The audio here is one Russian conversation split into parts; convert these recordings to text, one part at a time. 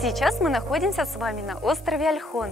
Сейчас мы находимся с вами на острове Альхон.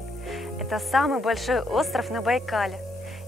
Это самый большой остров на Байкале.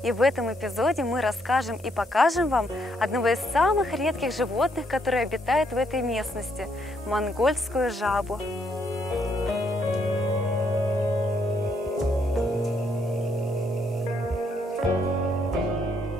И в этом эпизоде мы расскажем и покажем вам одного из самых редких животных, которые обитают в этой местности – монгольскую жабу.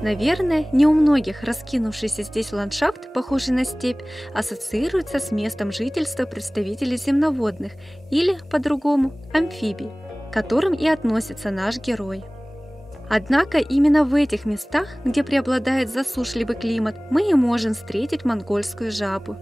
Наверное, не у многих раскинувшийся здесь ландшафт, похожий на степь, ассоциируется с местом жительства представителей земноводных или, по-другому, амфибий, к которым и относится наш герой. Однако именно в этих местах, где преобладает засушливый климат, мы и можем встретить монгольскую жабу.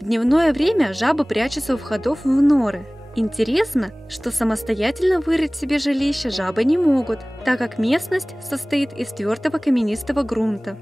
В дневное время жабы прячутся у входов в норы, Интересно, что самостоятельно вырыть себе жилище жабы не могут, так как местность состоит из твердого каменистого грунта.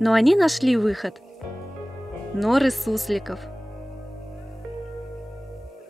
Но они нашли выход. Норы сусликов.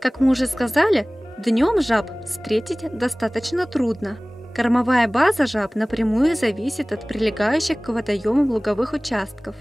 Как мы уже сказали, днем жаб встретить достаточно трудно. Кормовая база жаб напрямую зависит от прилегающих к водоемам луговых участков.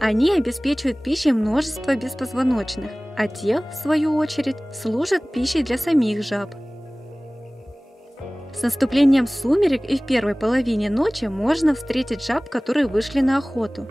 Они обеспечивают пищей множество беспозвоночных – а те, в свою очередь, служат пищей для самих жаб. С наступлением сумерек и в первой половине ночи можно встретить жаб, которые вышли на охоту.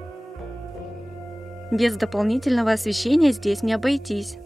Без дополнительного освещения здесь не обойтись.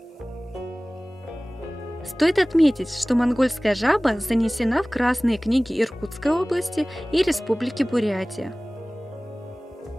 Стоит отметить, что монгольская жаба занесена в красные книги Иркутской области и Республики Бурятия.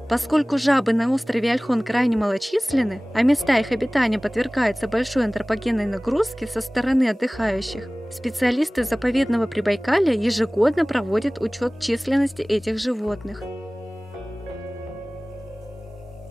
Поскольку жабы на острове Альхон крайне малочисленны, а места их обитания подвергаются большой антропогенной нагрузке со стороны отдыхающих, специалисты заповедного Прибайкалья ежегодно проводят учет численности этих животных.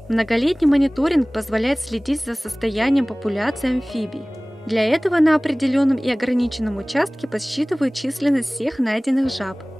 Многолетний мониторинг позволяет следить за состоянием популяции амфибий. Для этого на определенном и ограниченном участке подсчитывают численность всех найденных жаб –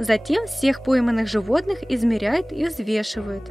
Затем всех пойманных животных измеряют и взвешивают.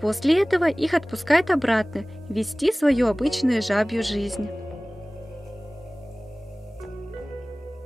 После этого их отпускают обратно вести свою обычную жабью жизнь.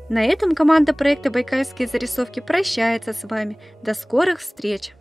На этом команда проекта «Байкальские зарисовки» прощается с вами. До скорых встреч!